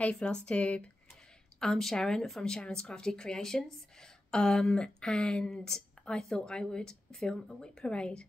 Hey Flosstube, I'm Sharon from Sharon's Crafty Creations um, and I thought I would film a WIP parade.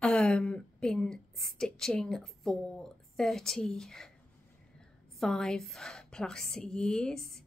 Um, been stitching for 35 plus years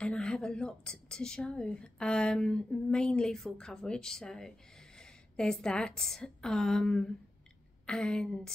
and I have a lot to show, um, mainly full coverage, so there's that. Um, and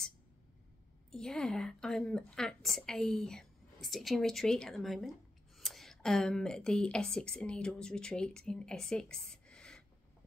yeah, I'm at a stitching retreat at the moment. Um, the Essex Needles retreat in Essex,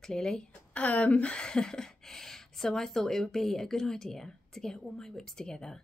clearly. Um, so I thought it would be a good idea to get all my WIPs together,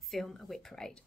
film a WIP parade.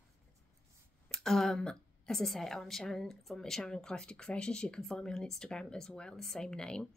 Um, as I say, I'm Sharon from Sharon Crafted Creations. You can find me on Instagram as well, the same name.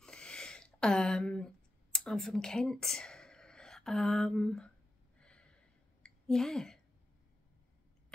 Um, I'm from Kent. Um, yeah.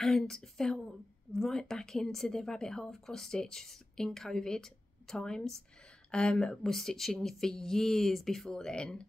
And fell right back into the rabbit hole of cross stitch in COVID times. Um, was stitching for years before then.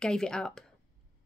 Gave it up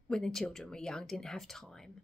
when the children were young, didn't have time.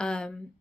Um,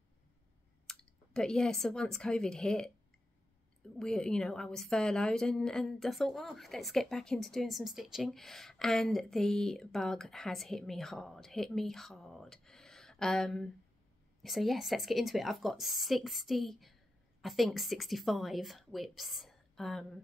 but yeah, so once COVID hit, we you know I was furloughed and and I thought, oh, let's get back into doing some stitching, and the bug has hit me hard, hit me hard. Um, so yes, let's get into it. I've got sixty, I think sixty five WIPs. Um,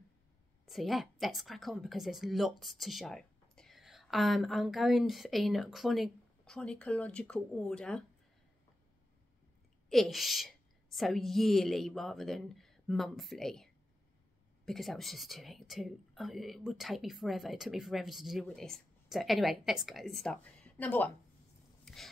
so yeah, let's crack on because there's lots to show. Um, I'm going in chronic chronological order ish so yearly rather than monthly because that was just too too uh, it would take me forever it took me forever to deal with this so anyway let's go let's start number one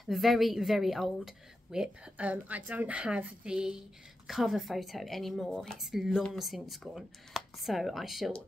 very very old WIP um, i don't have the cover photo anymore it's long since gone so i shall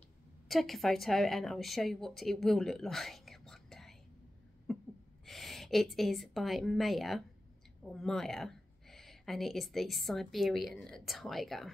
take a photo and i will show you what it will look like one day it is by Maia or Maia and it is the Siberian tiger.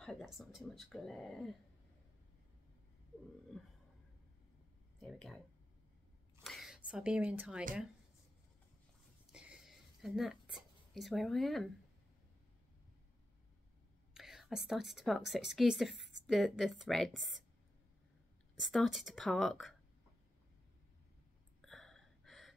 I hope that's not too much glare. Mm. There we go. Siberian tiger. And that is where I am. I started to park, so excuse the, the, the threads. Started to park.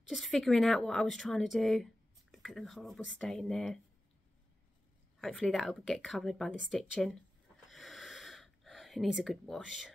Just figuring out what I was trying to do Look at the horrible stain there. Hopefully that will get covered by the stitching. It needs a good wash.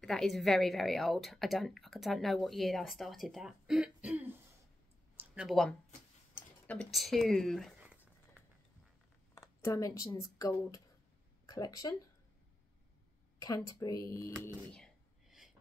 But that is very, very old. I don't I don't know what year I started that. Number one. Number two. Dimensions Gold Collection. Canterbury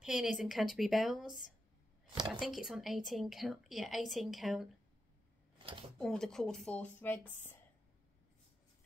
Peonies and Canterbury Bells. I think it's on 18 count. Yeah, 18 count all the called for threads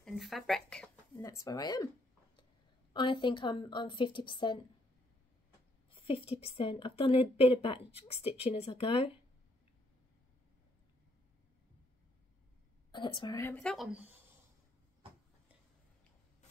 and fabric and that's where I am. I think I'm I'm 50% 50%. I've done a bit of back stitching as I go. And that's where I am with that one.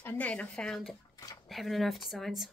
And then I found Heaven and Earth Designs.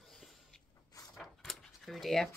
Oh dear.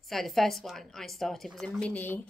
So the first one I started was a mini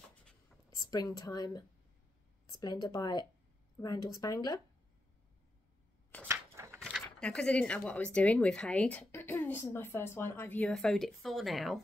springtime Splendor by Randal Spangler. Now, because I didn't know what I was doing with HAED, this is my first one. I've UFO'd it for now.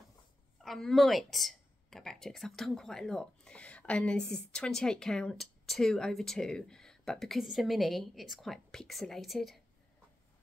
I might go back to it because I've done quite a lot. And this is 28 count, 2 over 2. But because it's a mini, it's quite pixelated.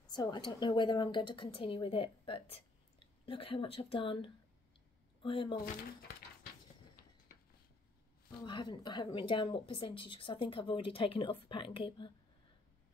So I don't know whether I'm going to continue with it. But look how much I've done. I am on Oh, I haven't I haven't written down what percentage because I think I've already taken it off the pattern keeper.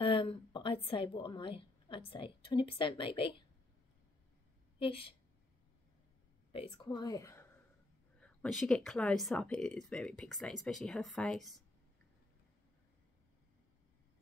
Um, but I'd say what am I? I'd say twenty percent maybe, ish. But it's quite. Once you get close up, it is very pixelated, especially her face.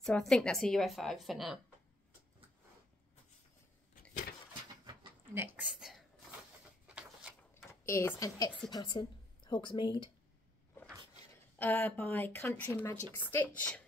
So I think that's a UFO for now. Next is an Etsy pattern, Hogsmeade uh, by Country Magic Stitch.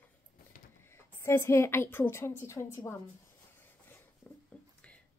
It says here April 2021.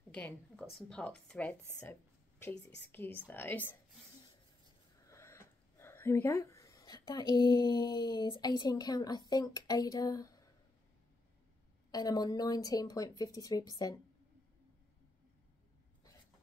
Again, I've got some parked threads, so please excuse those. Here we go. That is 18 count, I think, Aida. And I'm on 19.53%.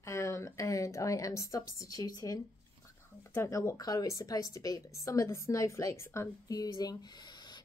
Um, and I am substituting, I don't know what colour it's supposed to be, but some of the snowflakes I'm using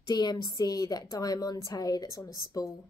DMC, that Diamante that's on a spool,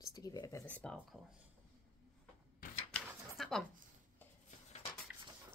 just to give it a bit of a sparkle. That one.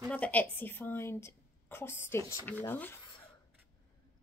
Another Etsy find, Cross Stitch Love,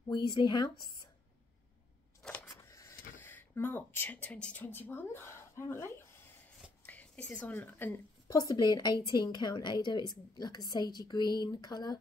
Weasley House. March 2021, apparently. This is on an possibly an 18 count Aida. It's like a sagey green colour.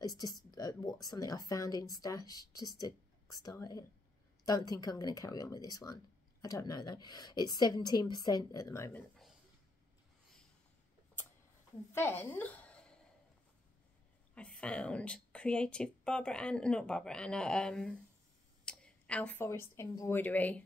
It's just uh, what something I found in stash just to start it. Don't think I'm going to carry on with this one. I don't know though. It's 17% at the moment. And then I found Creative Barbara Ann, not Barbara Anna, um, Al Forest Embroidery.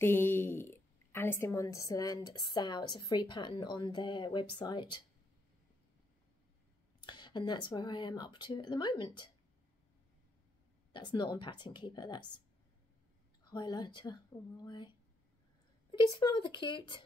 The Alice in Wonderland SAL. It's a free pattern on their website. And that's where I am up to at the moment. That's not on Pattern Keeper, that's highlighter all the way. But it's rather cute.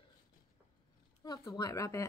I love the white rabbit.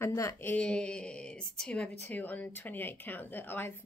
And that is 2 over 2 on 28 count that I've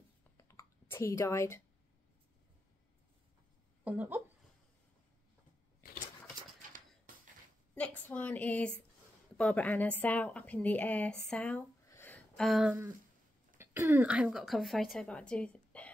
tea dyed on that one. Next one is Barbara Anna SAL, Up in the Air SAL. Um, I haven't got a cover photo, but I do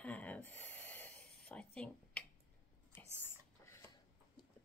have, I think, yes,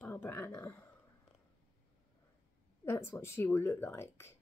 Barbara Anna. That's what she will look like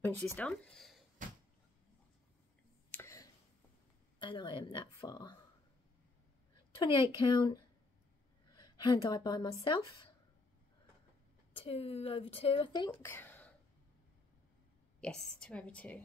when she's done. And I am that far. 28 count, hand dyed by myself. Two over two, I think. Yes, two over two.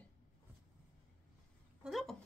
Well, that one.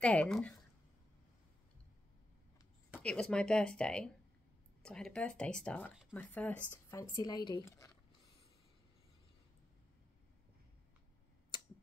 Then it was my birthday. So I had a birthday start, my first fancy lady.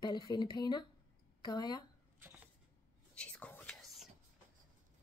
Bella Filipina, Gaia. She's gorgeous.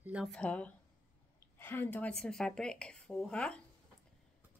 Love her. Hand dyed some fabric for her.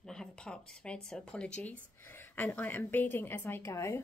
And I have a parked thread, so apologies. And I am beading as I go.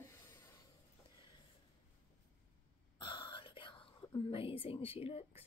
Oh, look how amazing she looks.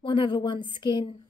One over one skin.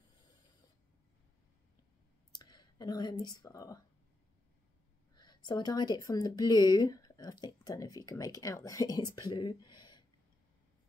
And I am this far. So I dyed it from the blue. I think, don't know if you can make it out that it is blue.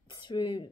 Through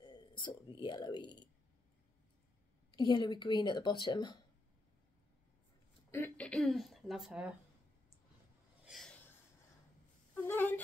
uh, sort of yellowy, yellowy green at the bottom. Love her. And then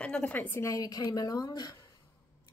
another fancy lady came along.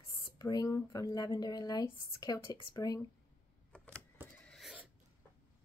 Spring from Lavender and Lace, Celtic Spring.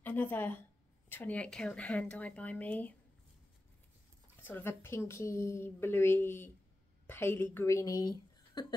Another 28 count hand dye by me. Sort of a pinky, bluey, paley greeny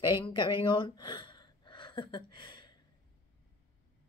thing going on.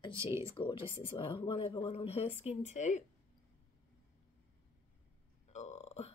and she is gorgeous as well. One over one on her skin too. Oh.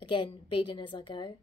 Again, beading as I go.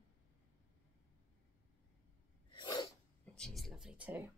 And she's lovely too.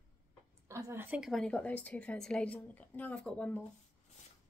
I've, I think I've only got those two fancy ladies on the go. No, I've got one more.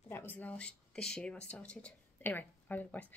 That was last, this year I started. Anyway, I digress.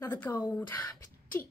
Another gold petite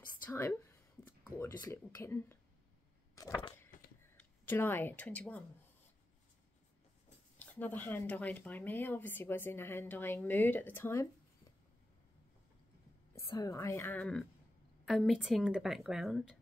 this time gorgeous little kitten. July 21. Another hand dyed by me. Obviously was in a hand dyeing mood at the time. So I am omitting the background.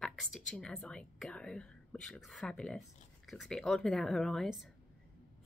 Back stitching as I go, which looks fabulous. Looks a bit odd without her eyes.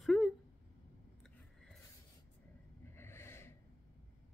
Hmm.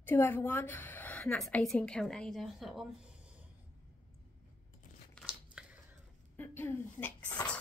Two over one and that's 18 count Aida, that one. Next.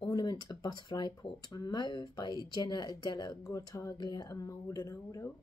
Ornament of Butterfly Port Mauve by Jenna della Grottaglia Maldonado.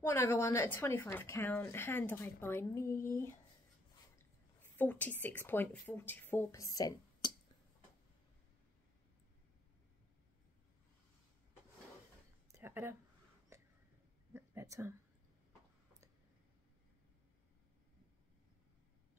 One over one at 25 count, hand dyed by me. 46.44%. That better? That's better.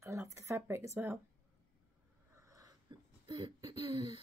I love the fabric as well.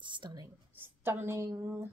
Stunning. Stunning.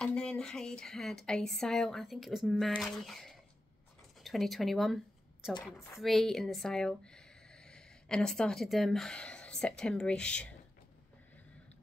And then HAED had a sale, I think it was May 2021. So I bought three in the sale and I started them September-ish.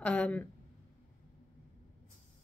Um,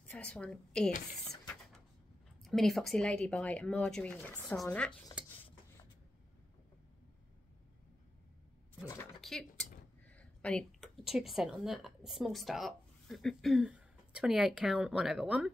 first one is Mini Foxy Lady by Marjorie really cute. I need 2% on that. Small start. 28 count, 1 over 1.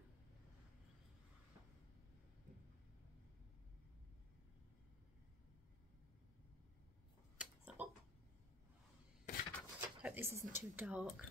Hope this isn't too dark.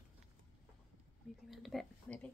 Maybe around a bit, maybe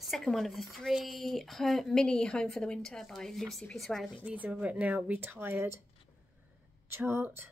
second one of the three, Mini Home for the Winter by Lucy Petaway. I think these are now retired chart.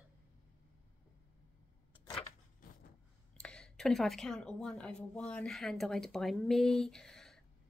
25 count or 1 over 1, hand dyed by me.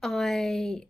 I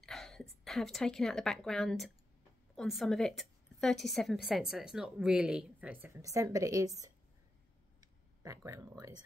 have taken out the background on some of it, 37%, so it's not really 37%, but it is background wise.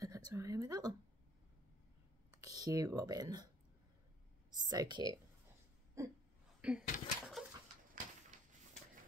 And that's where I am with that one. Cute Robin. So cute.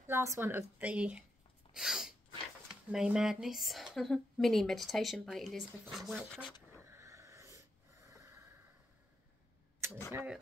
Last one of the May Madness. Mini Meditation by Elizabeth Welker. There we go.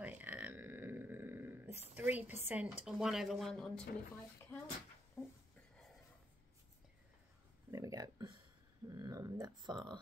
I am 3% on 1 over 1 on 25 count. There we go. Not that far.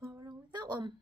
Far along with that one.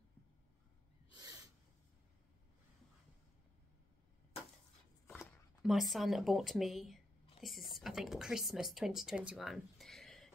My son bought me, this is I think Christmas 2021,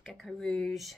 Gecko Rouge.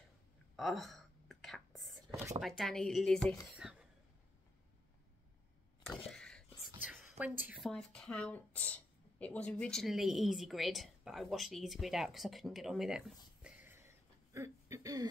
Oh, the cats by Danny Lizith. It's 25 count. It was originally Easy Grid, but I washed the Easy Grid out because I couldn't get on with it. there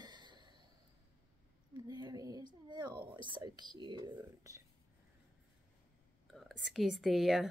he is. Oh, it's so cute. Oh, excuse the uh,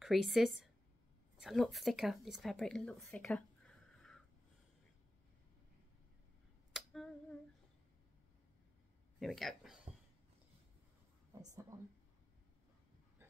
creases. It's a lot thicker, this fabric, a lot thicker. Here we go. That one.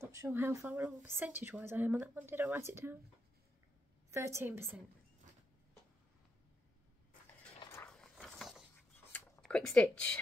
Not sure how far along percentage wise I am on that one. Did I write it down? 13%. Quick Stitch.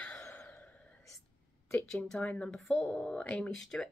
Stitching time number four, Aimee Stewart.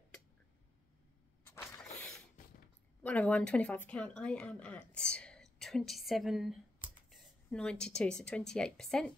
One over one, 25 count. I am at 27.92, so 28%.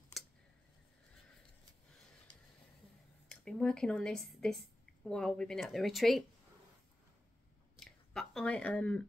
I've been working on this this while we've been at the retreat but I am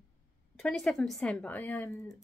27%, but I am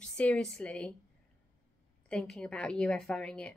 seriously thinking about UFOing it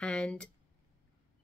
and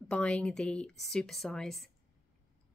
buying the supersize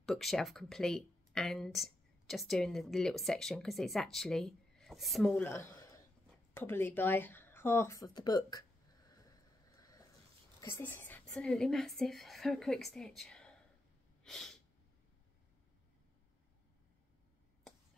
bookshelf complete and just doing the, the little section because it's actually smaller, probably by half of the book. Because this is absolutely massive for a quick stitch.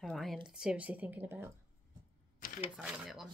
So I am seriously thinking about UFOing that one.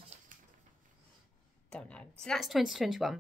Don't know. So that's 2021.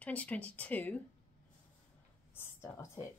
2022 started.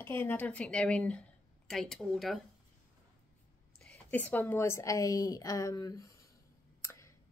Again, I don't think they're in date order. This one was a, um,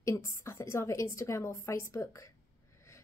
ins I think it's either Instagram or Facebook.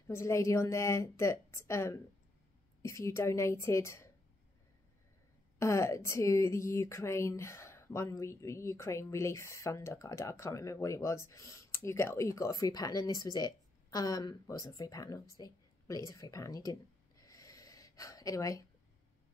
There was a lady on there that um, if you donated uh, to the Ukraine one re Ukraine relief fund. I can't, I can't remember what it was. You get you got a free pattern, and this was it. Um, well, wasn't a free pattern, obviously. Well, it is a free pattern. You didn't. Anyway,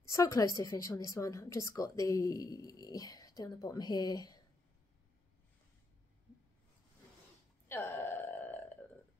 so close to finish on this one. I've just got the down the bottom here. Uh,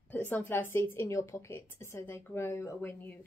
put the sunflower seeds in your pocket so they grow when you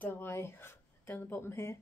die down the bottom here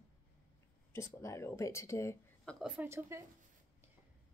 just got that little bit to do I've got a photo of it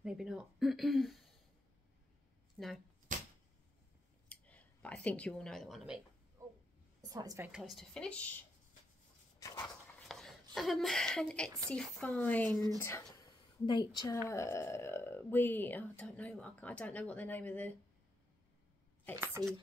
maybe not. No. But I think you all know the one I mean. Oh, so it's very close to finish. Um an Etsy find nature. We I don't know. I don't know what the name of the Etsy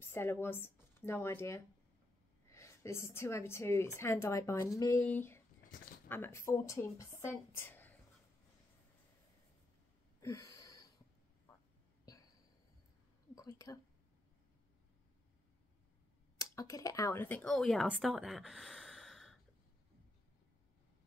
seller was. No idea. This is two over two. It's hand dyed by me. I'm at 14 percent quicker I'll get it out and I think oh yeah I'll start that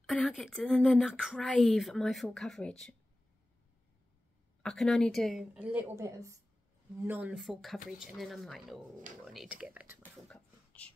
and I get to, and then I crave my full coverage. I can only do a little bit of non-full coverage and then I'm like, no, I need to get back to my full coverage.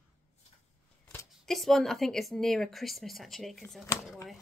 This one I think is nearer Christmas actually because I don't know why.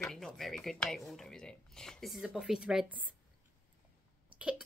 Really not very good date order, is it? This is a Bothy Threads kit.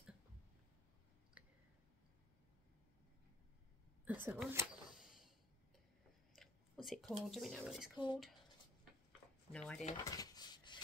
That's that one. What's it called? Do we know what it's called? no idea.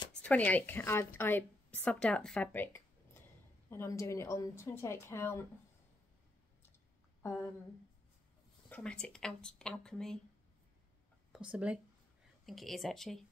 It's 28, I, I subbed out the fabric and I'm doing it on 28 count um, chromatic al alchemy, possibly. I think it is actually.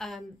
Um,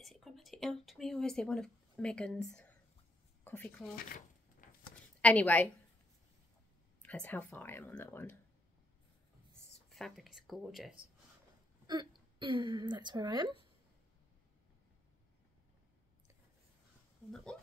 is it chromatic alchemy or is it one of Megan's coffee craft? Anyway, that's how far I am on that one This fabric is gorgeous. That's where I am. On that one.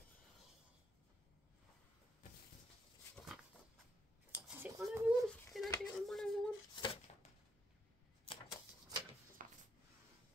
Is it one over one? Did I do it on one over one?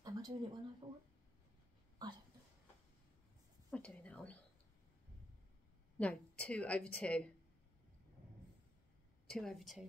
Am I doing it one over one? I don't know. We're doing that one. No, two over two. Two over two.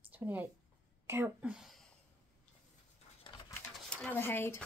It's 28 count. Another HAED.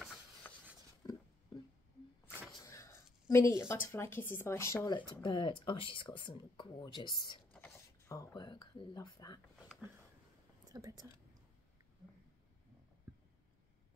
Mini Butterfly Kisses by Charlotte Bird. Oh, she's got some gorgeous artwork. Love that. Is that better?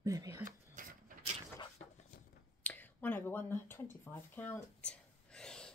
There we go. One over one, 25 count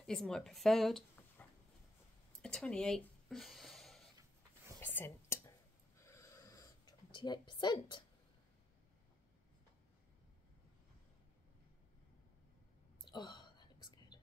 is my preferred. A 28 percent. 28%. Oh, that looks good.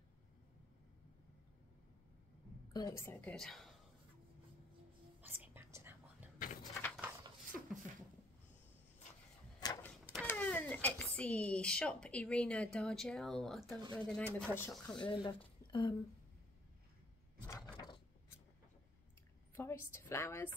That looks so good. Let's get back to that one. and Etsy shop, Irina Dargel. I don't know the name of her shop, can't remember. Um, forest flowers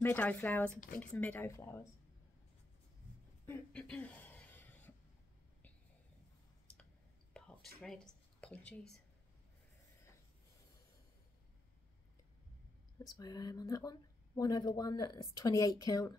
meadow flowers. I think it's meadow flowers. Parked thread. Apologies. That's where I am on that one. One over one, that's 28 count.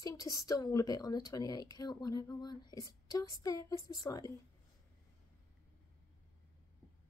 Seem to stall a bit on a 28 count, one over one. It's just there, just slightly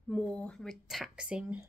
more taxing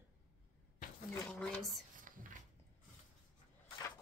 on your eyes.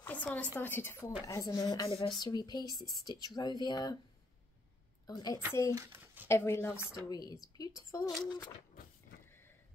This one I started for as an anniversary piece. It's Stitch Rovia on Etsy. Every love story is beautiful.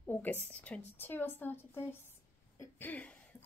August 22 I started this.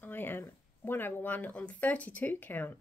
I am 1 over 1 on 32 count.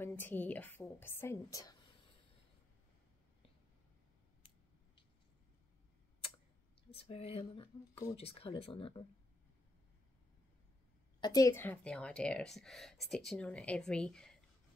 24%. That's where I am on that one. Gorgeous colours on that one. I did have the idea of stitching on it every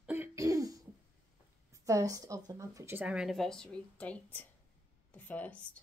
first of the month, which is our anniversary date, the first.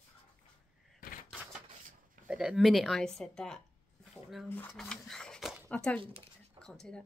But the minute I said that, I thought, no, I'm not doing that. I don't, I can't do that.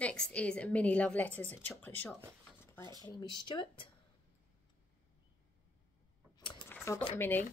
Next is Mini Love Letters at Chocolate Shop by Aimee Stewart. So I've got the mini.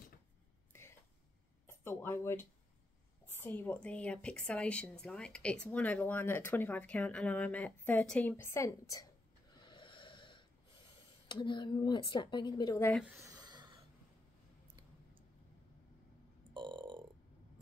Thought I would see what the uh, pixelation's like. It's 1 over 1 at 25 count and I'm at 13%. And I'm right slap bang in the middle there.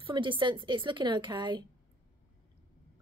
from a distance it's looking okay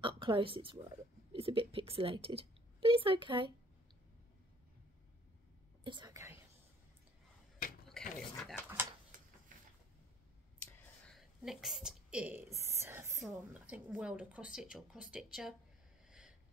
up close it's right it's a bit pixelated but it's okay. It's okay. I'll carry on with that next is from I think World of Cross Stitch or Cross Stitcher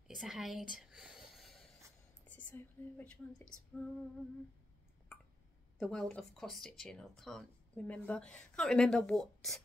it's a HAED. Does it say which ones it's from? The world of cross stitching I can't remember. Can't remember what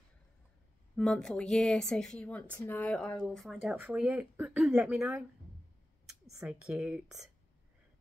month or year so if you want to know I will find out for you. Let me know. So cute.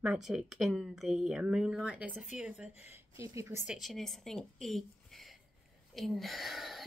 Magic in the uh, moonlight. There's a few of a few people stitching this. I think E in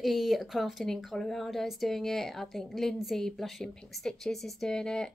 E crafting in Colorado is doing it. I think Lindsay blushing pink stitches is doing it.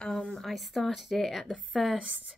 Um, I started it at the first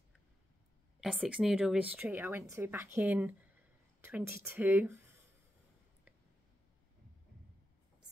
Essex Needle Retreat I went to back in 22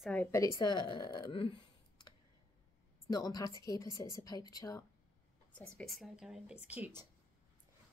so but it's a um, not on Keeper, so it's a paper chart. So it's a bit slow going but it's cute.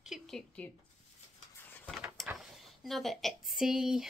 Cute cute cute. Another Etsy.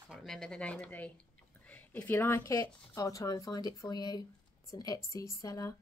I can't remember the name of the if you like it I'll try and find it for you. It's an Etsy seller.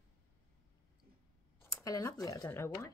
Fell in love with it I don't know why.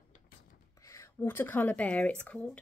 Watercolour bear it's called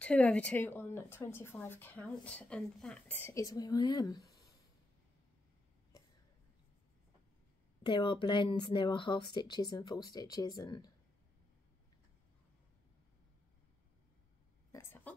2 over 2 on 25 count and that is where I am. There are blends and there are half stitches and full stitches and that's that one.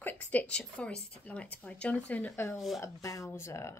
Quick Stitch Forest Light by Jonathan Earl Bowser.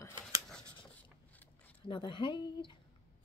Another HAED.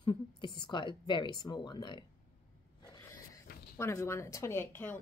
this is quite a very small one though one over one at 28 count.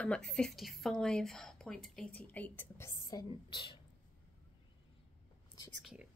I'm at 55.88%. She's cute.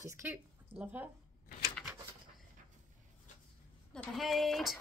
She's cute. Love her. Another HAED.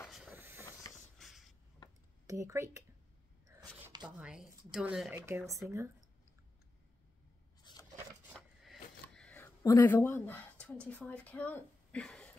Deer Creek by Donna Gelsinger. One over one. 25 count.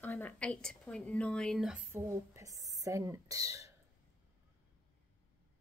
I'm at 8.94%.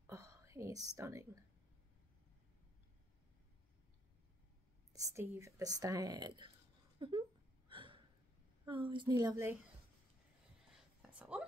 Oh, he is stunning. Steve the Stag. oh, isn't he lovely? That's that one.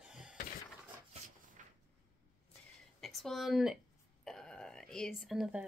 Next one uh, is another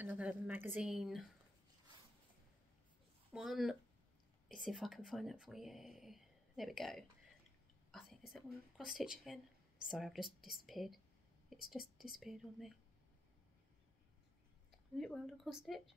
another magazine one Let's see if I can find that for you. There we go. I think, is that one cross stitch again? Sorry, I've just disappeared. It's just disappeared on me. Is it World of Cross Stitch?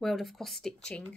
World of Cross Stitching.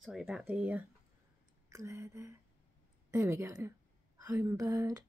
Sorry about the uh, glare there. There we go. Home bird.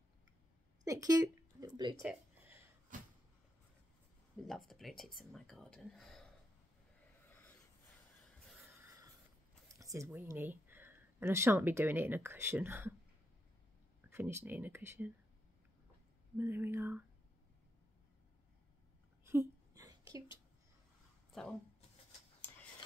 Isn't it cute? Little blue tip. Love the blue tits in my garden. This is weenie. And I shan't be doing it in a cushion. Finishing it in a cushion. There we are. Cute. That one.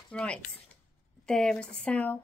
Right. There is a sow.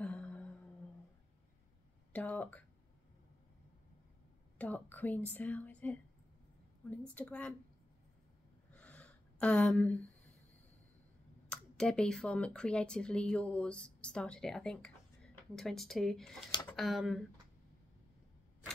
Uh, dark. Dark Queen sow, is it? On Instagram. Um, Debbie from Creatively Yours started it, I think, in 22. Um,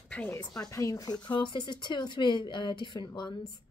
pay it's by Paine Free Crafts. There's two or three uh, different ones,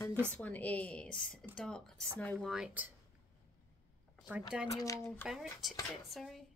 and this one is Dark Snow White by Daniel Barrett. Is it? Sorry,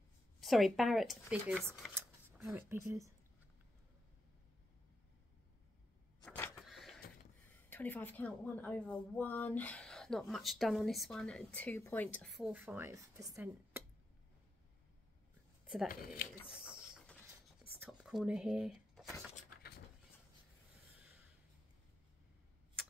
sorry, Barrett Biggers. Barrett Biggers. 25 count, 1 over 1. Not much done on this one, 2.45%. So that is this top corner here.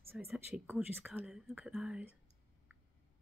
So it's actually gorgeous colours. Look at those.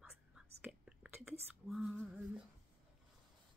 Must, must get back to this one.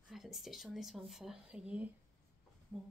I haven't stitched on this one for a year more.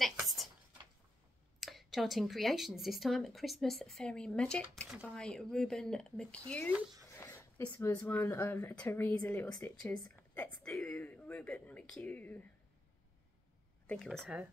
Next Charting Creations this time, Christmas Fairy Magic by Ruben McHugh. This was one of Teresa Little Stitches. Let's do Ruben McHugh. I think it was her.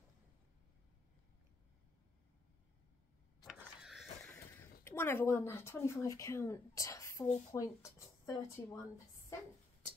One over one, 25 count, 4.31%.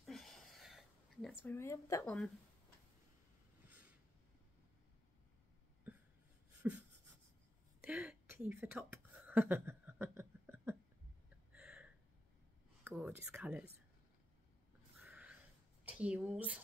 And that's where I am with that one. T for top. Gorgeous colours. Teals.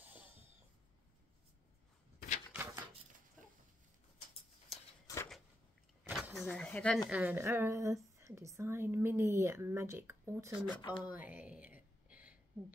Another Heaven and Earth Design Mini Magic Autumn by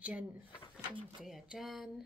Jen, oh dear, Jan,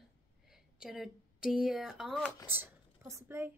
Jenodia Art, possibly.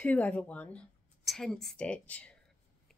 Two over one, 10 stitch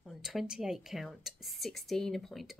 on 28 count, 16.48%.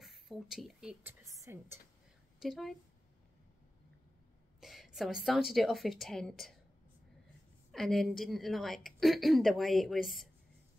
Did I? So I started it off with tent and then didn't like the way it was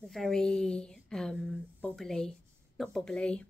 very um, bobbly, not bobbly,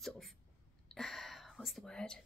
sort of, what's the word?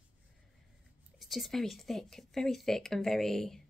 It's just very thick, very thick and very,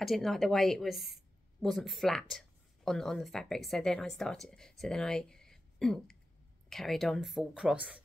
I didn't like the way it was, wasn't flat on, on the fabric. So then I started, so then I carried on full cross.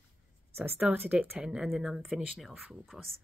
So I started it 10 and then I'm finishing it off full cross.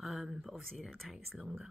Um, but obviously that takes longer.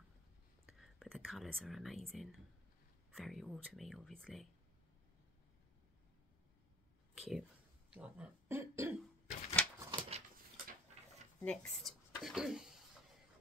But the colours are amazing. Very autumny, obviously. Cute like that. Next,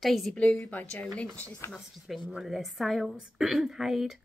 Daisy Blue by Joe Lynch. This must have been one of their sales. HAED.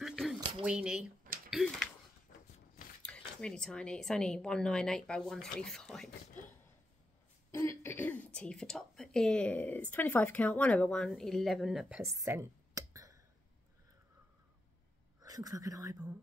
Weenie. really tiny. It's only 198 by 135. T for top is 25 count, 1 over 1, 11%. Looks like an eyeball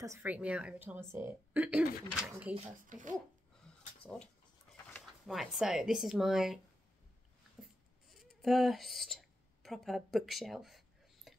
does freak me out every time I see it. I'm keeper. Oh, odd. Right, so this is my first proper bookshelf.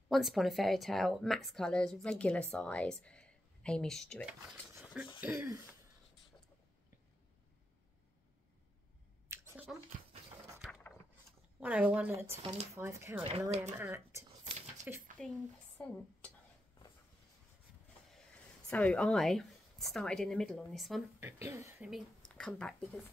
Once Upon a Fairy Tale, Max Colours, regular size, Aimee Stewart. one. Over oh one at 25 count, and I am at 15%. So I started in the middle on this one. Let me come back because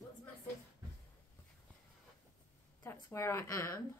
it's not massive. Where I am.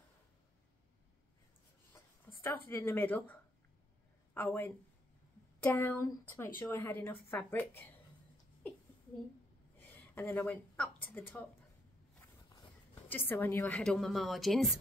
I started in the middle. I went down to make sure I had enough fabric. and then I went up to the top just so I knew I had all my margins.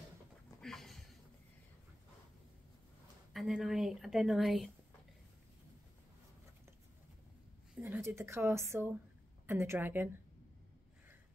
And then I then I then I did the castle and the dragon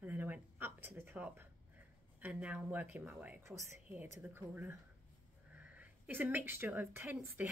and then I went up to the top and now I'm working my way across here to the corner. It's a mixture of tent stitch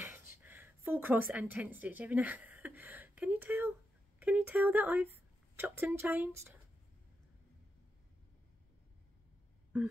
full cross and tent stitch can you tell? Can you tell that I've chopped and changed? Mm.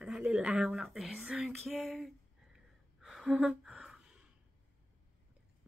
that little owl up there is so cute.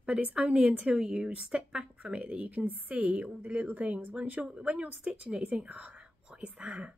But it's only until you step back from it that you can see all the little things. Once you're when you're stitching it you think oh what is that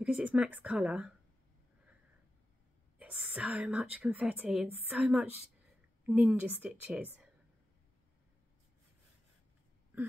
because it's max color there's so much confetti and so much ninja stitches. Got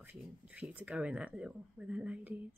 a few few to go in that little with that ladies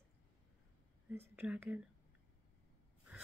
there's a dragon.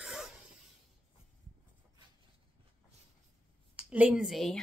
Lindsay,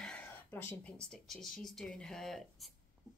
Blushing Pink Stitches, she's doing her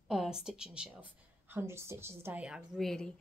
uh, stitching shelf, 100 stitches a day. I really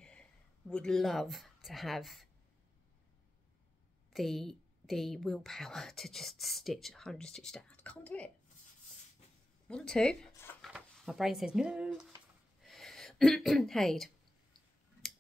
would love to have the the willpower to just stitch 100 stitches a day. I can't do it. Want to? My brain says no. HAED.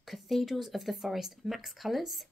Cathedrals of the Forest Max Colours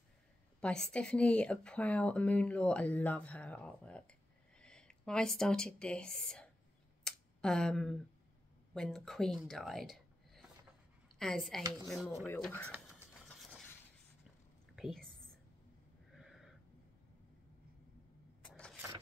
by Stephanie Pui-Mun Law. I love her artwork. I started this um, when the Queen died, as a memorial piece.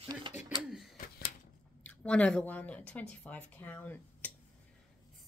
one over one, 25 count,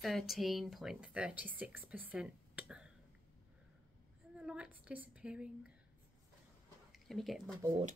13.36%. And the light's disappearing. Let me get my board.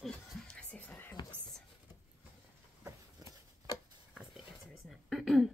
Let's see if that helps. That's a bit better, isn't it?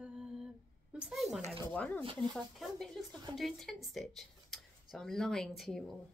uh, I'm saying one over one on 25 count, but it looks like I'm doing 10 stitch. So I'm lying to you all.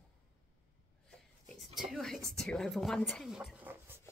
It's two, it's two over one tenth.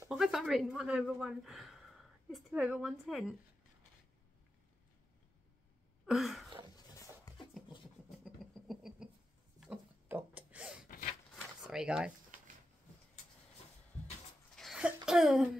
Why have I written one over one? It's two over one tenth. oh my God. Sorry guys. the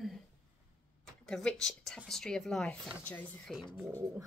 Rich Tapestry of Life by Josephine Wall.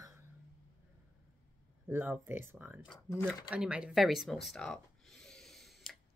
Love this one. No, only made a very small start.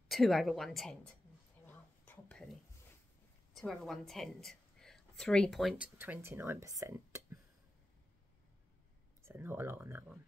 Two over one tenth. Properly. Two over one tenth. 3.29%. So not a lot on that one.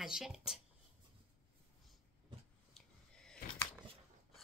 As yet.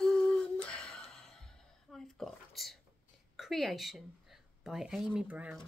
Um, I've got Creation by Amy Brown.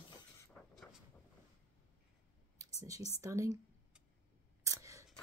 Isn't she stunning?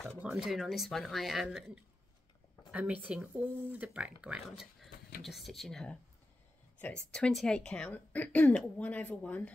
But what I'm doing on this one, I am omitting all the background. I'm just stitching her. So it's 28 count, 1 over 1,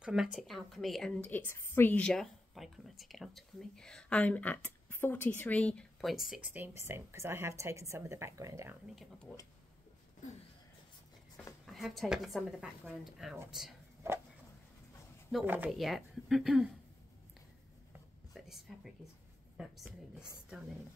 Chromatic Alchemy, and it's Freesia by Chromatic Alchemy. I'm at 43.16% because I have taken some of the background out. Let me get my board. I have taken some of the background out. Not all of it yet. but this fabric is absolutely stunning.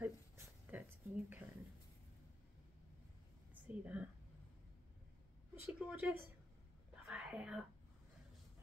Hope that you can see that. Is she gorgeous? Love her hair.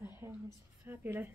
Her hair is fabulous.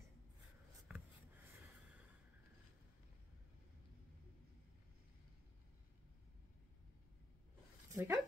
There we go.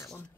that one.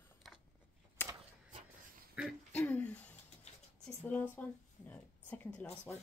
is this the last one? No, second to last one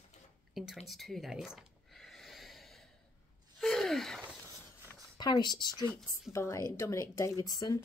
in 22 days. Paris Streets by Dominic Davison.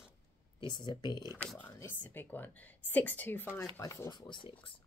This is a big one. This is a big one. 625 by 446.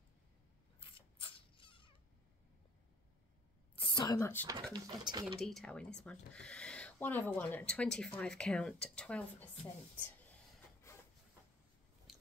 So much confetti and detail in this one. One over one at 25 count, 12%.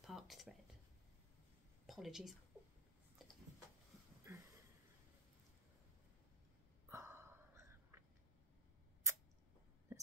Parked thread. Apologies.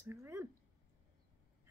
That's where I am.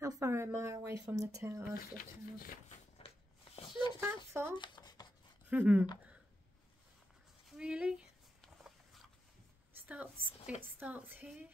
How far am I away from the tower? The tower? Not that far. really? Starts. It starts here,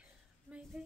maybe.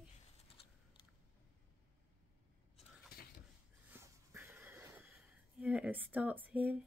Yeah, it starts here.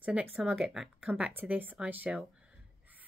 So next time I get back, come back to this, I shall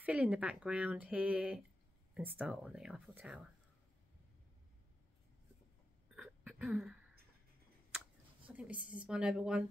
fill in the background here and start on the Eiffel Tower. I think this is one over one.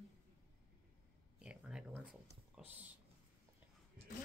Yeah, one over one across. Yeah.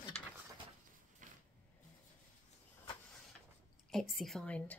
Etsy find.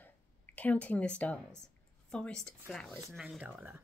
Counting the Stars. Forest Flowers Mandala.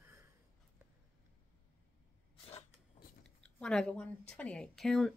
1 over 1, 28 count.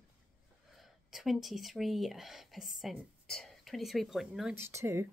23%. 23.92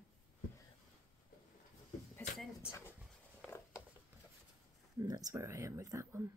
percent. And that's where I am with that one.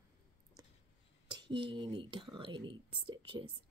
Teeny tiny stitches.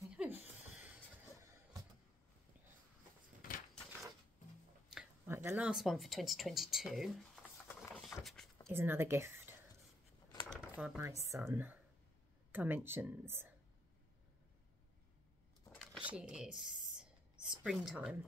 There we go. Right, the last one for 2022 is another gift for my son. Dimensions. She is springtime.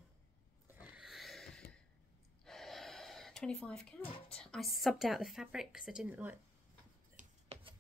25 count. I subbed out the fabric because I didn't like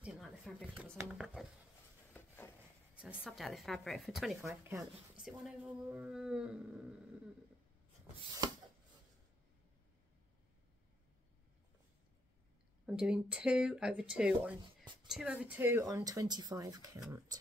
didn't like the fabric it was on. So I subbed out the fabric for 25 count. Is it one over? I'm doing two over two on two over two on 25 count.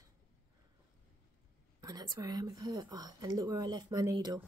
And that's where I am with her. Oh, and look where I left my needle.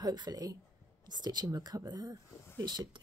Hopefully, stitching will cover that. It should do.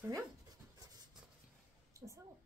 So yeah. That's all.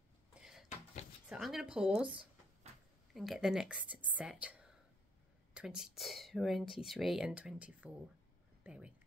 So I'm going to pause and get the next set. 20, 23 and 24. Bear with.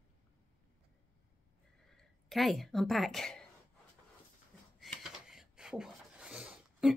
Okay, I'm back.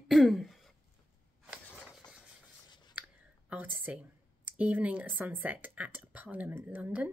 Artecy, evening sunset at Parliament, London.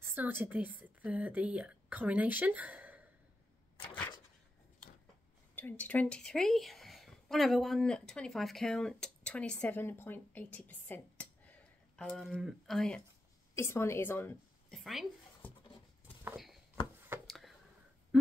Started this for the coronation 2023. 1 over 1, 25 count, 27.80%. Um, I This one is on the frame.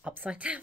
upside down.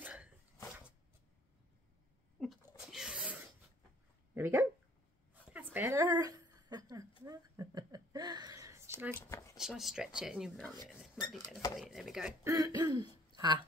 there we go. That's better. should I should I stretch it and you oh, yeah, might be better for you. There we go. ah.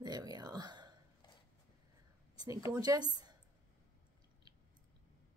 There we are. Isn't it gorgeous?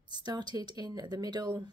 Started in the middle.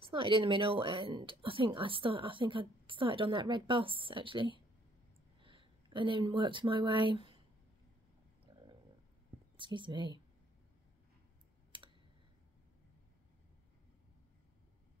Started in the middle and I think I start I think I started on that red bus actually. And then worked my way. Excuse me.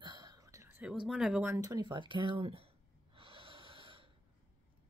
What did I say? It was 1 over 125 count.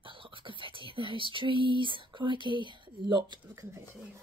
A lot of confetti in those trees. Crikey. A lot of confetti.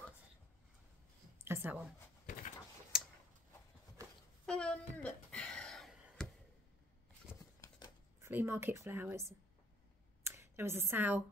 That's that one. Um flea market flowers there was a sale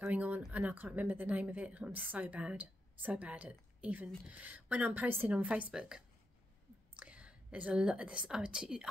going on and I can't remember the name of it. I'm so bad, so bad at even when I'm posting on Facebook. There's a lot. This I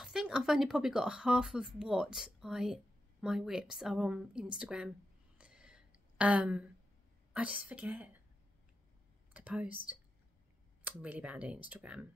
think I've only probably got half of what I my WIPs are on Instagram. Um, I just forget to post. I'm really bad at Instagram,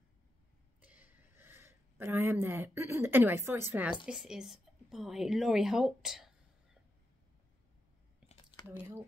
but I am there. anyway, Forest Flowers. This is by Laurie Holt. Chloe Holt.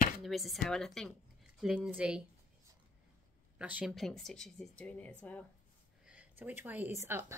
And there is a sale, and I think Lindsay Blushing Pink Stitches is doing it as well. So which way is up?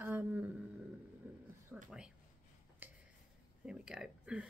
Um, way. There we go.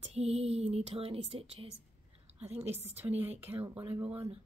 Teeny tiny stitches. I think this is 28 count, one over one.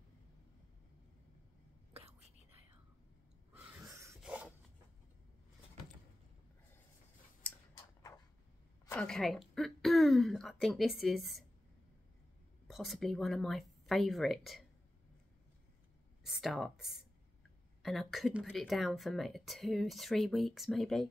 Okay, I think this is possibly one of my favourite starts and I couldn't put it down for two, three weeks maybe.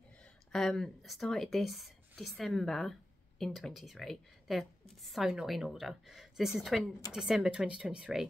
Um, started this December in 23. They're so not in order. So this is 20, December 2023.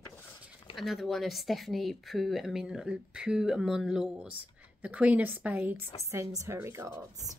Another one of Stephanie Pui-Mun Law's. The Queen of Spades sends her regards.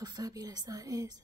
how fabulous that is.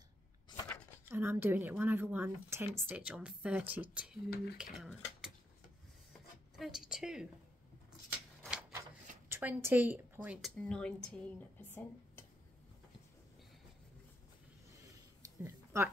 And I'm doing it one over one tent stitch on 32 count. 32. 20.19%. right,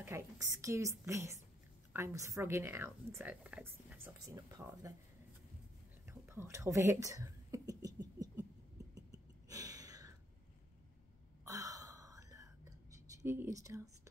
okay, excuse this. I was frogging it out, so that's, that's obviously not part of the, not part of it. Oh look, she is just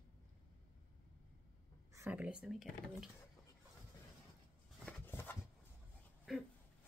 fabulous. Let me get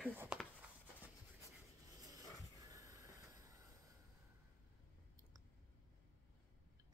one.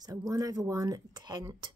So 1 over 1 tent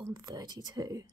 on 32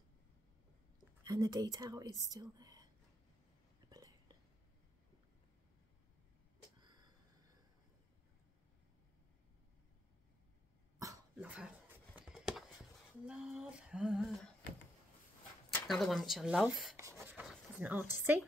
and the detail is still there. love her. Love her. Another one which I love is an Artecy.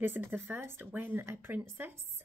Elizabeth I, When a Princess.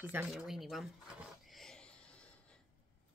She's only a weeny one.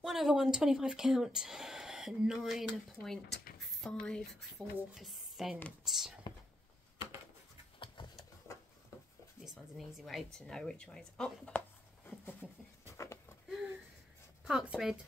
1 over 1, 25 count, 9.54%. This one's an easy way to know which way is up. Park thread.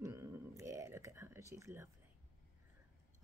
Mm, yeah, look at her, she's lovely.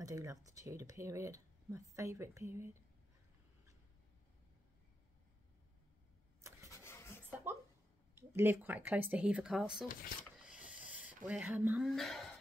I do love the Tudor period, my favourite period. that one. Live quite close to Hever Castle, where her mum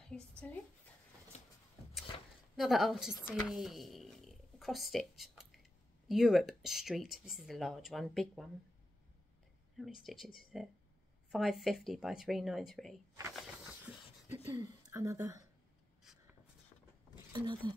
used to live. Another Artecy cross stitch. Europe Street. This is a large one, big one. How many stitches is it? 550 by 393. another another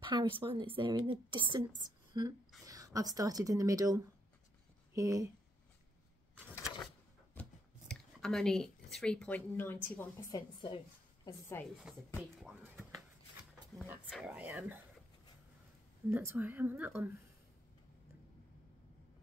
Paris one that's there in the distance. Hmm. I've started in the middle here I'm only 3.91%, so as I say, this is a big one. And that's where I am. And that's where I am on that one.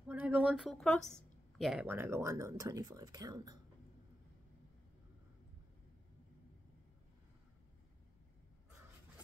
1 over 1 full cross? Yeah, 1 over 1 on 25 count.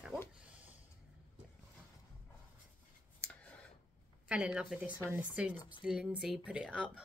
That one. Fell in love with this one as soon as Lindsay put it up.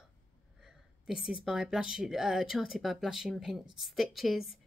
This is by Blush, uh, charted by Blushing Pink Stitches,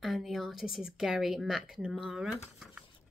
and the artist is Gary McNamara.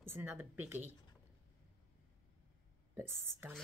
It's another biggie, but stunning.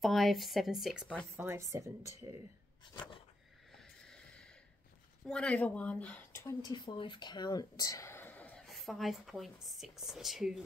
576 by 572. 1 over 1, 25 count, 5.62%.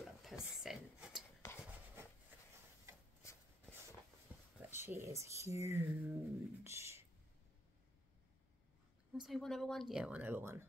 She is huge. I say one over one? Yeah, one over one.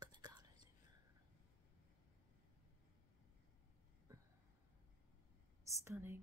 Look at the colours Stunning.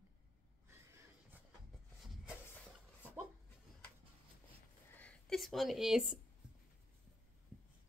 This one is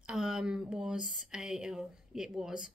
um was a oh, it was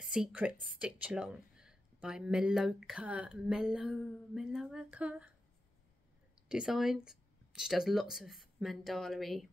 Secret Stitch Along by Meloka Melo Meloka Designs. She does lots of mandala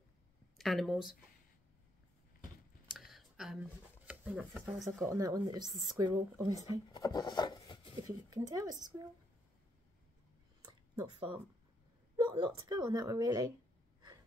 animals. Um, and that's as far as I've got on that one. It was the squirrel, obviously. If you can tell, it's a squirrel. Not far. Not a lot to go on that one, really.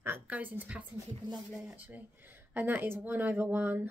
That goes into Pattern Keeper Lovely, actually. And that is 1 over 1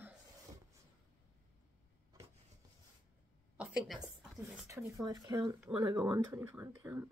I think that's I think that's 25 count, 1 over 1, 25 count.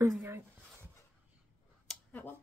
There we go. That one.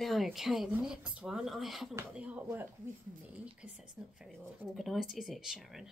Okay, the next one, I haven't got the artwork with me because that's not very well organised, is it, Sharon?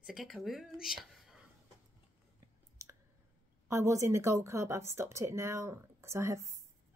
It's a Gecko Rouge. I was in the Gold Club, I've stopped it now because I have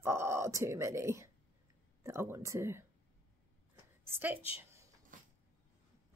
far too many that I want to stitch.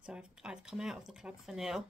So I've, I've come out of the club for now.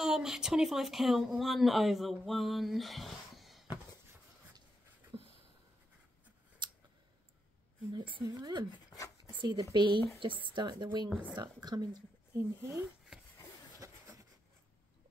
Um, 25 count, 1 over 1. And that's where I am. See the bee just start, the wings start coming in here.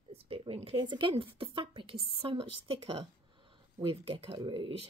It's a bit wrinkly. As again, the fabric is so much thicker with Gecko Rouge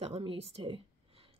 that I'm used to.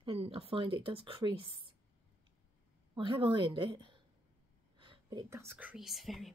And I find it does crease. I have ironed it but it does crease very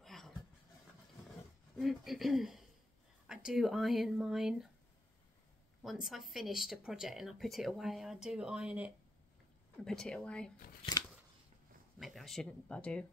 well. I do iron mine. Once I've finished a project and I put it away I do iron it and put it away. Maybe I shouldn't but I do.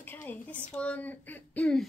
Okay this one.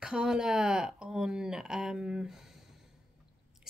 Carla on um,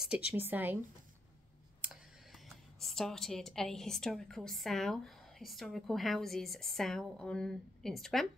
Stitch Me Sane started a historical SAL, historical houses SAL on Instagram.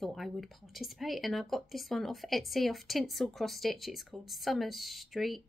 Thought I would participate and I've got this one off Etsy off Tinsel Cross Stitch. It's called Summer Street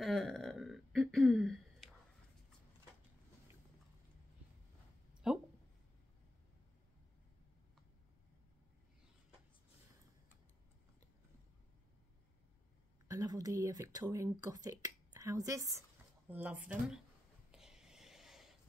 Um, The Victorian Gothic houses. Love them.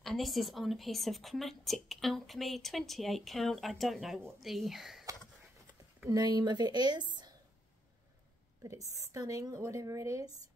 And this is on a piece of Chromatic Alchemy 28 count. I don't know what the name of it is, but it's stunning, whatever it is.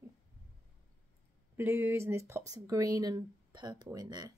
Blues and there's pops of green and purple in there.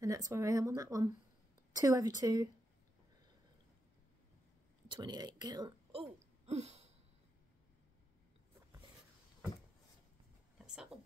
And that's where I am on that one. 2 over 2. 28 count. Oh. One.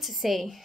To see.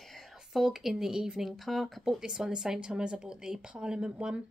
Fog in the Evening Park. I bought this one the same time as I bought the Parliament one.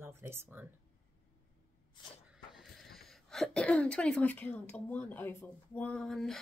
Love this one. 25 count on 1 over 1.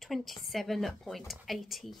27.80%.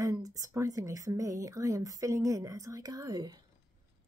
And surprisingly for me, I am filling in as I go.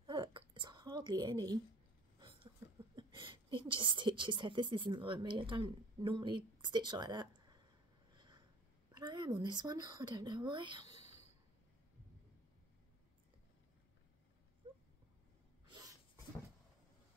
Look, there's hardly any. Ninja Stitches said this isn't like me. I don't normally stitch like that. But I am on this one. I don't know why.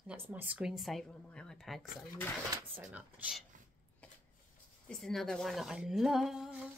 And that's my screensaver on my iPad because I love it so much. This is another one that I love.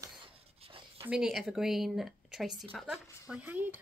Mini Evergreen Tracy Butler by HAED.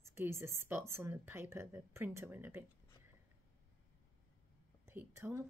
Excuse the spots on the paper, the printer went a bit peaked on.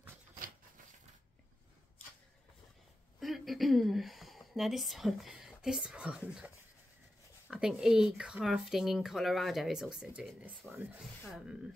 now this one, this one, I think E Crafting in Colorado is also doing this one. Um,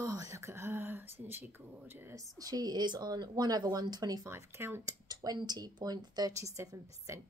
oh, look at her. Isn't she gorgeous? She is on 1 over 125 count, 20.37%.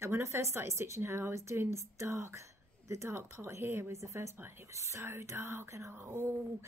And when I first started stitching her, I was doing this dark, the dark part here was the first part. And it was so dark and I was, oh,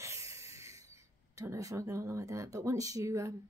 don't know if I'm going to like that. But once you um,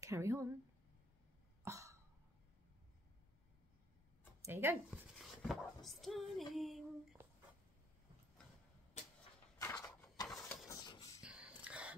carry on, oh, there you go. Stunning.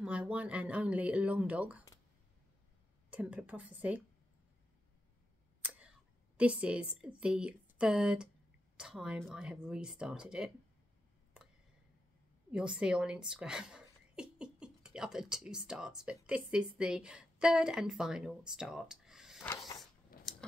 My one and only long dog, Temperate Prophecy. This is the third time I have restarted it. You'll see on Instagram the other two starts, but this is the third and final start.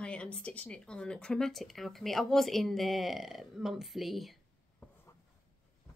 I am stitching it on Chromatic Alchemy. I was in their monthly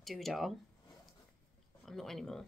doodle. I'm not anymore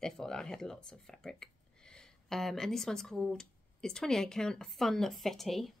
therefore I had lots of fabric. Um, and this one's called, it's 28 count, Funfetti.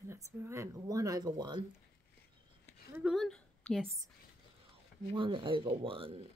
And that's where I am, 1 over 1. Over 1? Yes. 1 over 1.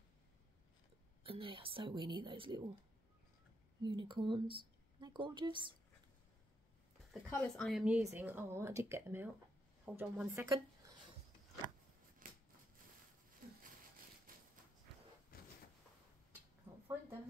And they are so weeny, those little unicorns. They're gorgeous. The colours I am using, oh, I did get them out. Hold on one second. Find them.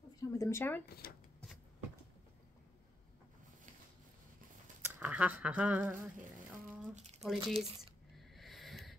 What have you done with them, Sharon? Ha ha ha ha, here they are. Apologies.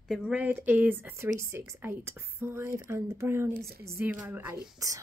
The red is 3685 and the brown is 08.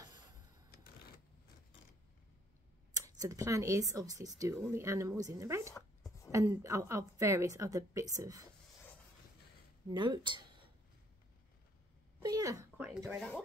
So the plan is obviously to do all the animals in the red and I'll, I'll various other bits of note but yeah, quite enjoy that one.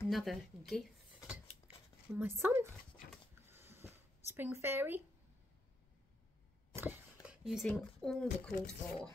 Another gift from my son, Spring Fairy. Using all the called for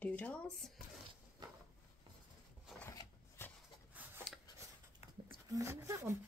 doodles. Let's that one.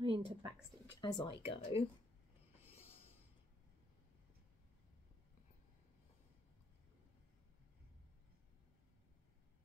Trying to backstitch as I go.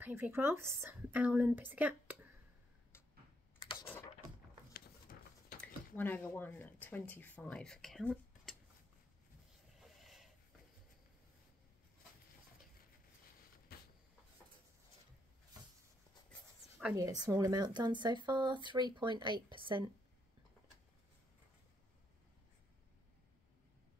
Paine Free Crafts, Owl and Pussycat. 1 over 1, 25 count. Only a small amount done so far, 3.8%.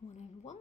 One over one.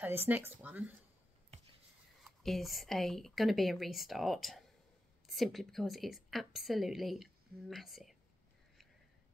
So this next one is a going to be a restart simply because it's absolutely massive.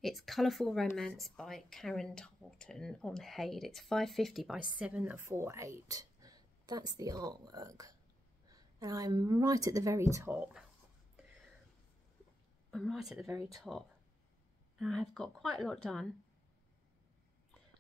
It's Colourful Romance by Karen Tarlton on HAED. It's 550 by 748. That's the artwork. And I'm right at the very top. I'm right at the very top. And I have got quite a lot done.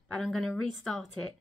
But I'm going to restart it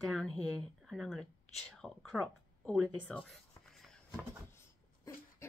down here and I'm going to crop all of this off.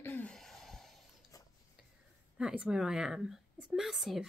that is where I am. It's massive.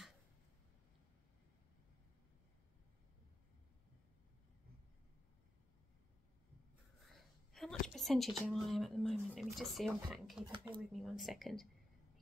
Much percentage am I at the moment? Let me just see on Pattern Keeper. Bear with me one second.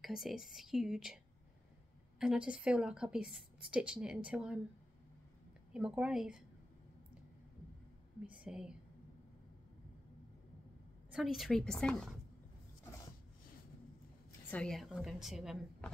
Because it's huge. And I just feel like I'll be stitching it until I'm in my grave. Let me see. It's only 3%. So yeah, I'm going to um,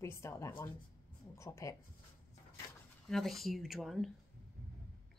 restart that one and crop it. Another huge one.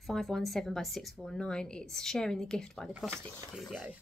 517 by 649. It's Sharing the Gift by the Cross Stitch Studio.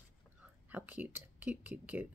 How cute. Cute, cute, cute.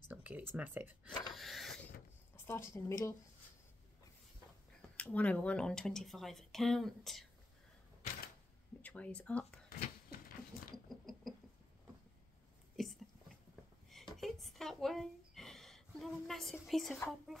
It's not cute, it's massive. I started in the middle 1 over 1 on 25 count. Which way is up? it's, that, it's that way. Another massive piece of fabric.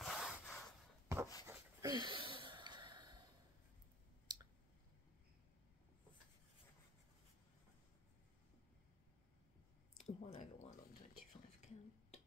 one over one on 25 count.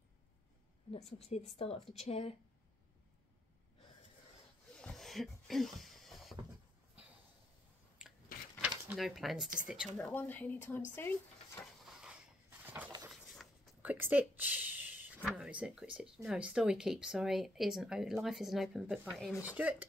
And that's obviously the start of the chair. no plans to stitch on that one anytime soon. Quick stitch. No, is it quick stitch? No, Story Keep, sorry, is an Life is an Open Book by Aimee Stewart.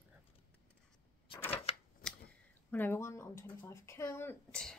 One over one on 25 count.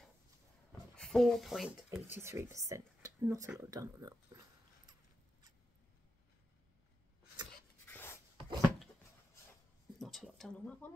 4.83%. Not a lot done on that. Not a lot done on that one.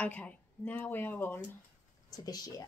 Okay, now we are on to this year.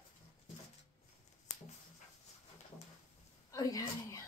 Okay.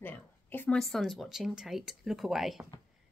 Now, if my son's watching, Tate, look away,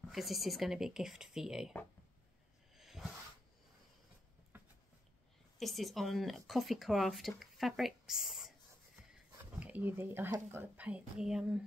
because this is going to be a gift for you. This is on Coffee Craft Fabrics. Get you the, I haven't got to paint the, um,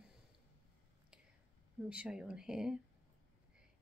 let me show you on here.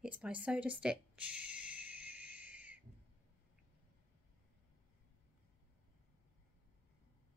It's by Soda Stitch.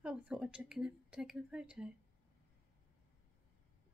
Oh, I thought I'd taken a, taken a photo. I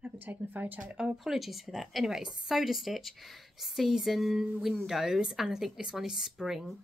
haven't taken a photo. Oh, apologies for that. Anyway, Soda Stitch Season Windows, and I think this one is Spring.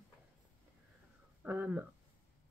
Um,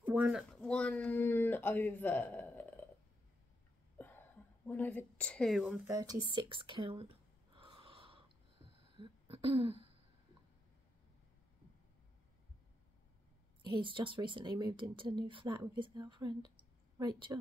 one, one over, one over two on 36 count. Mm. He's just recently moved into a new flat with his girlfriend. Rachel.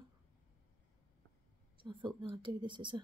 So I thought that I'd do this as a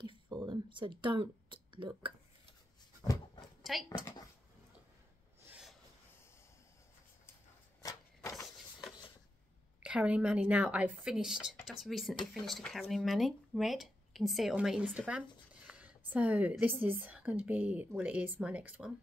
gift for them. So don't look. Take. Caroline Manning. Now I've finished, just recently finished a Caroline Manning red. You can see it on my Instagram. So this is going to be, well it is my next one.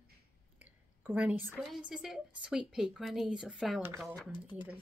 Granny Squares, is it? Sweet Pea, Granny's flower garden even.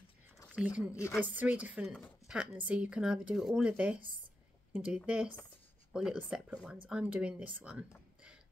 So you can, there's three different patterns, so you can either do all of this, you can do this, or little separate ones. I'm doing this one,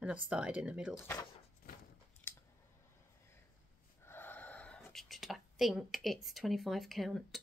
and I've started in the middle. I think it's 25 count.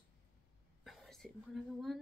Is it 1 over 1?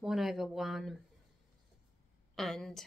1 over 1. And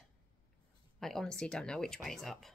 I honestly don't know which way is up.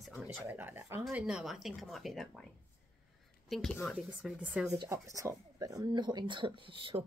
So I'm going to show it like that. I know, I think I might be that way. I think it might be this way, the selvage up the top, but I'm not entirely sure.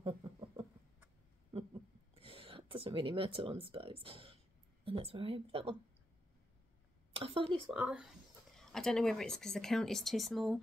Doesn't really matter, I suppose. And that's where I am with that one. I find this one, I don't know whether it's because the count is too small,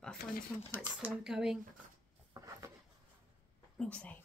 but I find this one quite slow going. We'll see.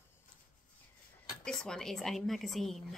This one is a magazine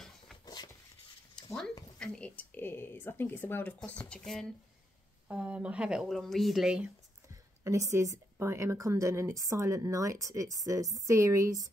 one and it is, I think it's the World of Cross Stitch again. Um, I have it all on Readly and this is by Emma Congdon and it's Silent Night. It's a series.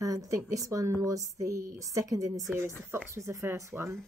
I think this one was the second in the series. The Fox was the first one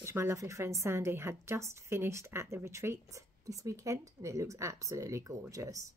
which my lovely friend Sandy had just finished at the retreat this weekend and it looks absolutely gorgeous.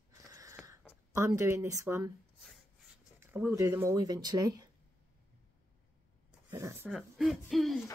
I'm doing this one. I will do them all eventually. That's that. and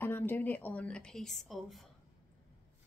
I'm doing it on a piece of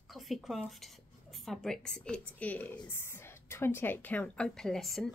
Coffee Craft fabrics. It is 28 count opalescent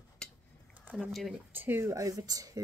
and I'm doing it 2 over 2.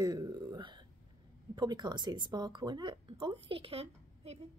You probably can't see the sparkle in it. Oh, you can, maybe.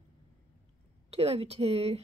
2 over 2.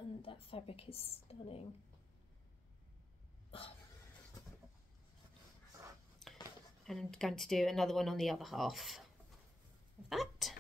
and that fabric is stunning. And I'm going to do another one on the other half of that.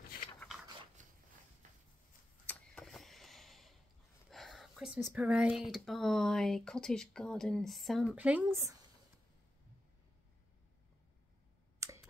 Christmas Parade by Cottage Garden Samplings.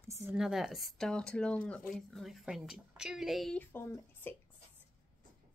This is another start along with my friend Julie from Essex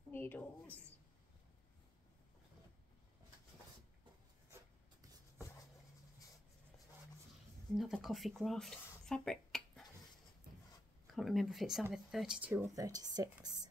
Needles. Another Coffee Craft fabric. Can't remember if it's either 32 or 36.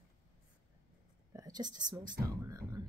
But just a small start on that one.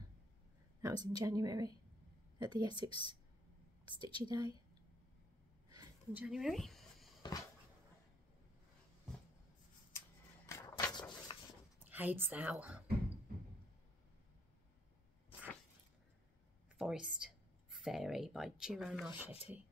That was in January at the Essex Stitchy Day in January. Hades Thou. Forest Fairy by Ciro Marchetti.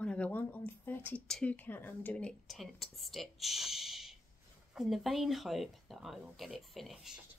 1 over 1 on 32 count. I'm doing it tent stitch in the vain hope that I will get it finished.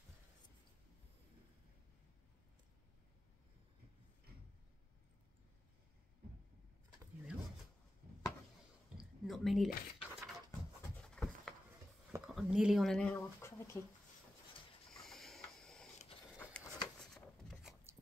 Not many left. I'm nearly on an hour, crikey.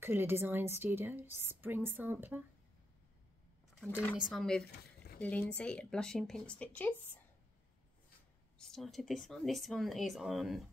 Kooler Design Studio Spring Sampler. I'm doing this one with Lindsay Blushing Pink Stitches. Started this one. This one is on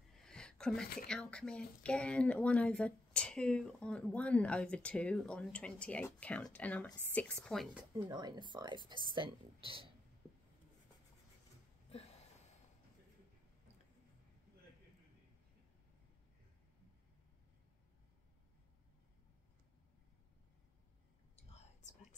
Chromatic Alchemy again. One over two on one over two on 28 count, and I'm at 6.95 percent.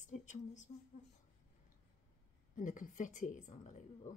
Stitch on this one. And the confetti is unbelievable.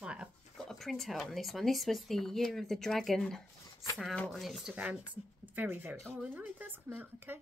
right, I've got a printout on this one. This was the Year of the Dragon sale on Instagram. It's very, very... Oh, no, it does come out, okay.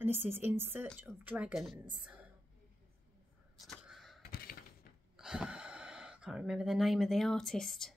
And this is In Search of Dragons. Can't remember the name of the artist.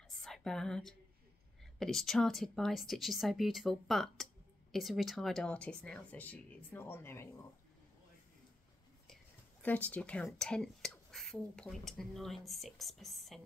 That's so bad. But it's charted by Stitch is So Beautiful, but it's a retired artist now, so she it's not on there anymore. 32 count tent, 4.96%.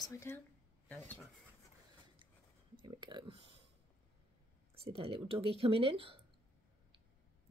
upside down? No, it's right. Here we go. See that little doggy coming in?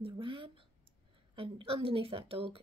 The ram. And underneath that dog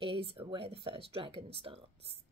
is where the first dragon starts.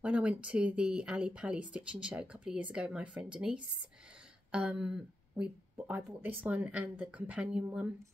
When I went to the Ali Pali stitching show a couple of years ago with my friend Denise, Um, we I bought this one and the companion one.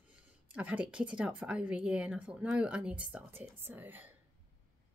I've had it kitted up for over a year and I thought, no, I need to start it. So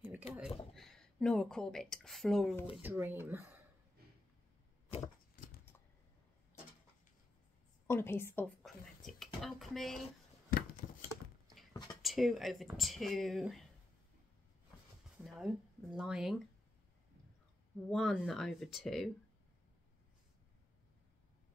here we go. Nora Corbett, Floral Dream. On a piece of Chromatic Alchemy. Two over two. No, I'm lying. One over two.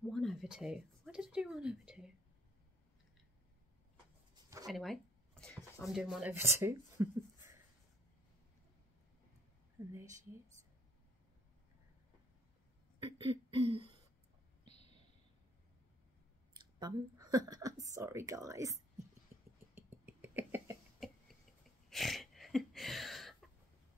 One over two. Why did I do one over two? Anyway, I'm doing one over two. and there she is. Bum. Sorry, guys.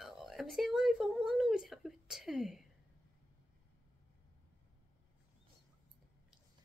oh, was it over one or was it over two?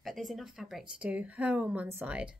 But there's enough fabric to do her on one side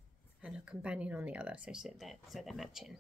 and her companion on the other, so they're, so they're matching.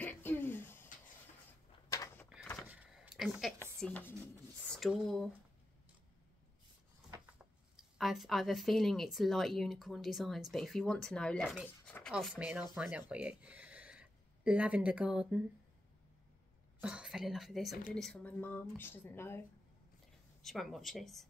An Etsy store. I've, I have a feeling it's light unicorn designs, but if you want to know, let me ask me and I'll find out for you. Lavender Garden. Oh, I fell in love with this. I'm doing this for my mum. She doesn't know. She won't watch this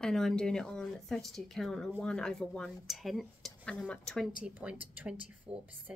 and I'm doing it on 32 count and 1 over 1 tenth and I'm at 20.24%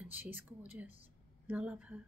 and she's gorgeous and I love her.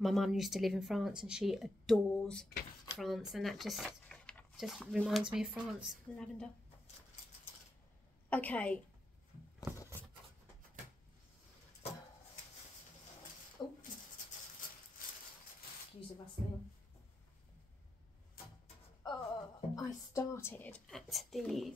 My mum used to live in France and she adores France and that just just reminds me of France, lavender. Okay, Uh, I started at the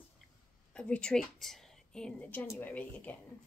retreat in January again.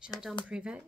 Jardin Privé.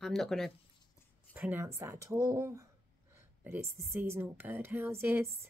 I'm not going to pronounce that at all, but it's the seasonal birdhouses.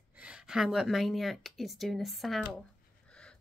Handwork Maniac is doing a sale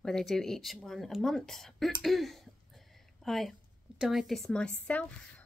where they do each one a month. I dyed this myself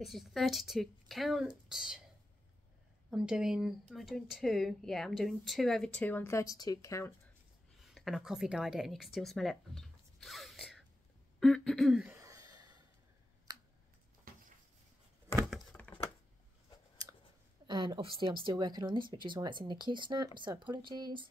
this is 32 count. I'm doing, am I doing two? Yeah, I'm doing two over two on 32 count. And I coffee dyed it and you can still smell it. and obviously I'm still working on this, which is why it's in the Q snap, so apologies.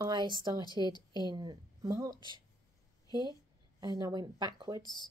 I started in March here and I went backwards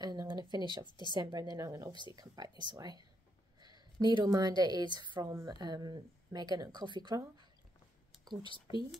and I'm going to finish off December and then I'm going to obviously come back this way. Needle Minder is from um, Megan at Coffee Craft. Gorgeous bee.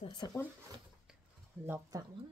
So that's that one. Love that one.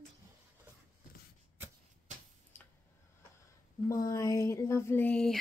My lovely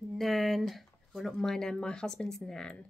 Nan, well not my Nan, my husband's Nan.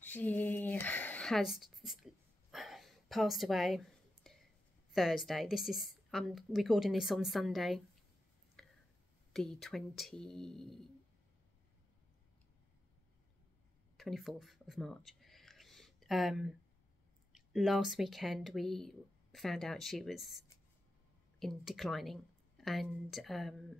She has passed away Thursday. This is, I'm recording this on Sunday, the 20, 24th of March. Um, last weekend we found out she was in declining and um,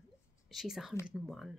she's 101.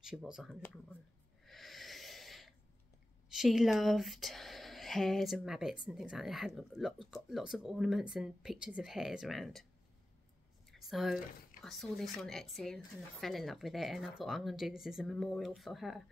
She was 101. She loved hares and rabbits and things like that. It had lots, got lots of ornaments and pictures of hares around. So I saw this on Etsy and I fell in love with it and I thought I'm going to do this as a memorial for her.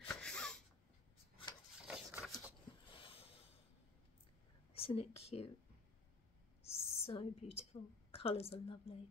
Isn't it cute? So beautiful. Colours are lovely.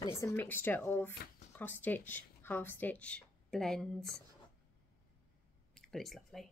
And it's a mixture of cross stitch, half stitch, blends. But it's lovely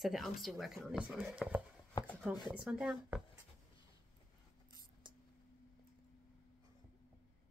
so that I'm still working on this one I can't put this one down.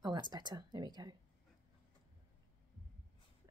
Oh, that's better. There we go.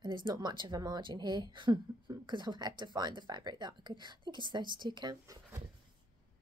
And there's not much of a margin here because I've had to find the fabric that I could. I think it's 32 count.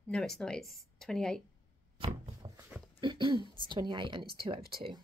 No, it's not. It's 28. it's 28 and it's 2 over 2.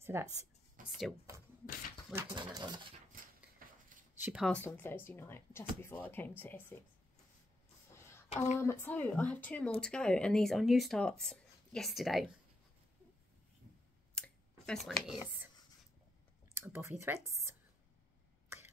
So that's still working on that one. She passed on Thursday night, just before I came to Essex. Um, so I have two more to go, and these are new starts yesterday. First one is Bothy Threads,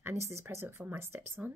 and this is a present for my stepson.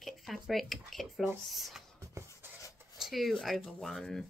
kit fabric, kit floss, two over one.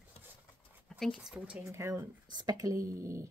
I think it's 14 count, speckly,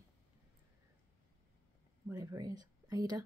whatever it is, Aida.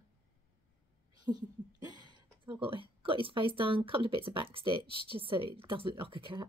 so I've got, got his face done, a couple of bits of back stitch, just so it does look like a cat.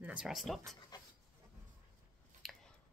And that's where I stopped.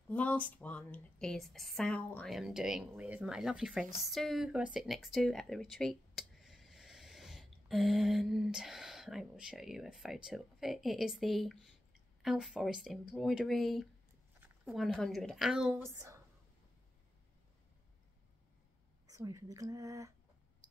Last one is a SAL I am doing with my lovely friend Sue, who I sit next to at the retreat and I will show you a photo of it. It is the Owl Forest embroidery 100 owls. Sorry for the glare.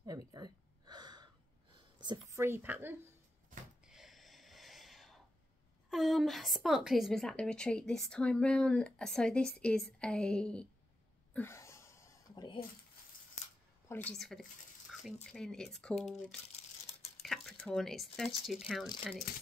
There we go. It's a free pattern. Um, Sparklies was at the retreat this time round. So this is a, got it here. Apologies for the crinkling. It's called Capricorn. It's 32 count and it's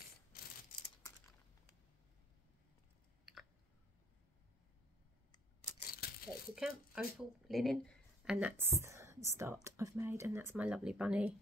thirty count opal linen, and that's the start I've made, and that's my lovely bunny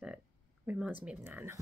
that reminds me of Nan.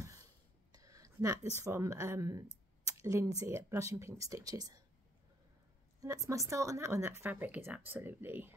And that is from um, Lindsay at Blushing Pink Stitches. And that's my start on that one. That fabric is absolutely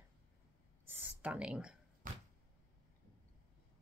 stunning.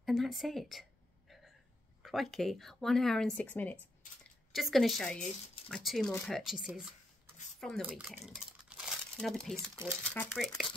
And that's it. Crikey, one hour and six minutes. Just going to show you my two more purchases from the weekend. Another piece of gorgeous fabric.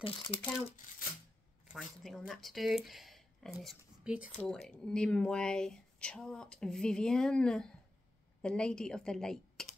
32 count. Find something on that to do. And this beautiful Nimue chart. Vivienne, the Lady of the Lake.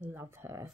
Love her.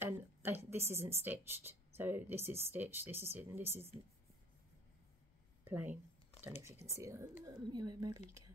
And this isn't stitched. So this is stitched, this is in, this is plain. Don't know if you can see that. Maybe you can.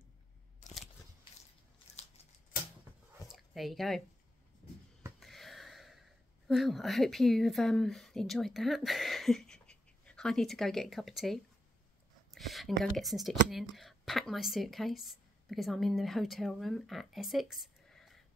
There you go. Well, I hope you've um, enjoyed that. I need to go get a cup of tea and go and get some stitching in. Pack my suitcase because I'm in the hotel room at Essex.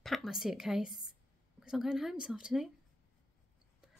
Pack my suitcase because I'm going home this afternoon.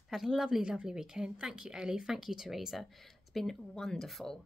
Had a lovely, lovely weekend. Thank you, Ellie. Thank you, Teresa. It's been wonderful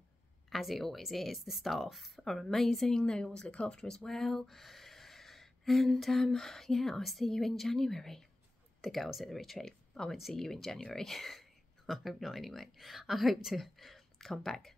as it always is. The staff are amazing, they always look after us well. And um, yeah, I'll see you in January. The girls at the retreat. I won't see you in January. I hope not anyway. I hope to come back.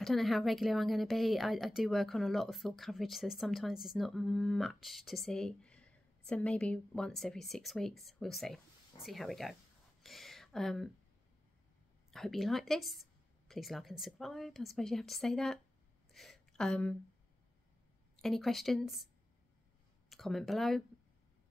I don't know how regular I'm going to be. I, I do work on a lot of full coverage, so sometimes there's not much to see. So maybe once every six weeks. We'll see. See how we go. Um, I hope you like this please like and subscribe. I suppose you have to say that. Um, any questions? Comment below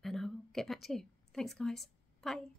and I'll get back to you. Thanks, guys. Bye.